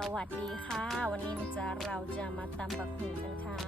สวัสดีค่ะ วันนี้นะจะเราจะมาตำบักหูกันค่ะ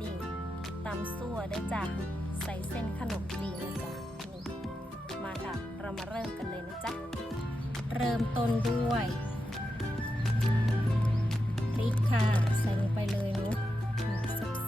นี่ตำซั่วด้จ้ะใส่เส้นขนมจีนนะจ๊ะนี่มาค่ะเรามาเริ่มกันเลยนะจ๊ะเริ่มต้นด้วยพริกค่ะ ใส่ลงไปเลยเนาะ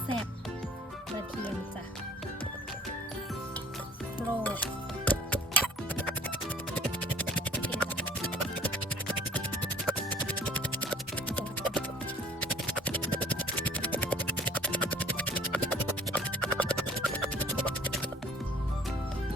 แซ่บกระเทียมจ้ะโรก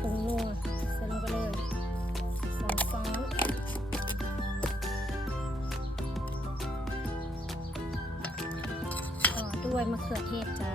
ผงนัวใส่ลงไปเลยสองช้อนต่อด้วยมะเขือเทศจ้า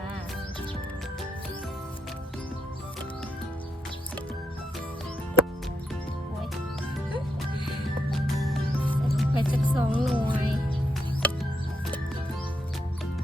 ใส่ลงไปสักสองหน่วย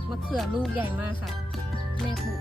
มะเขือลูกใหญ่มากค่ะ แม่ปลูก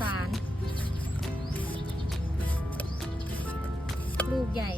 สาร ลูกใหญ่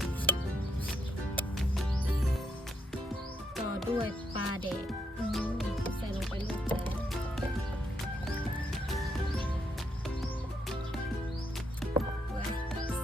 ต่อด้วยปลาเดะอืมใส่ลงไปลูกแล้ว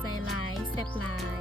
ใส่ลายแซ่บลาย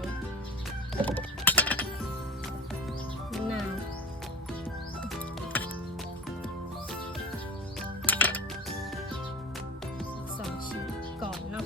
องชิ้นก่อนเนาะ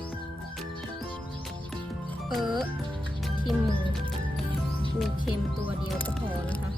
เออที่มือปูเค็มตัวเดียวก็พอนะคะ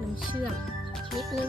น้ำเชื่อมนิดนึง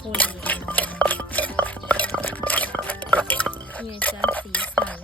คนนี่จ้าสีสัน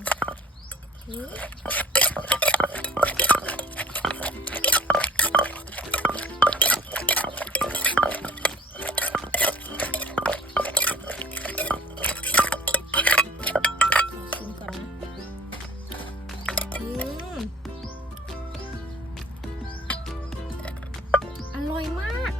ร่อยมาก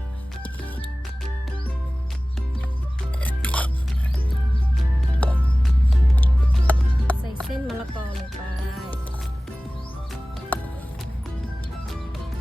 ใส่เส้นมะละกอลงไป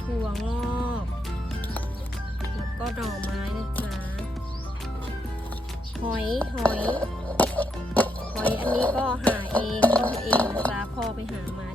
ถั่วงอก แล้วก็ดอกไม้นะจ๊ะ หอย หอย หอยอันนี้ก็หาเองต้มเองนะจ๊ะพ่อไปหามา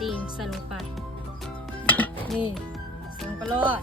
จีนใส่ลงไป นี่ใส่ลงไปโลด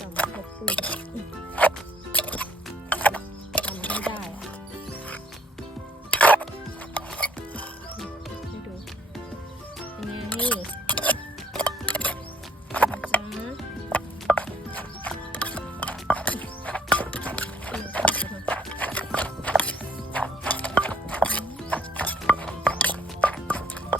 จำครบปุ้ยจำไม่ได้อะให้ดูเป็นไง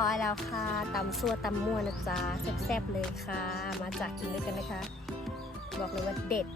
ร้อยแล้วค่ะตำซัวตำมั่วนะจ๊ะแซ่บๆเลยค่ะ มาจากกินด้วยกันนะคะ บอกเลยว่าเด็ด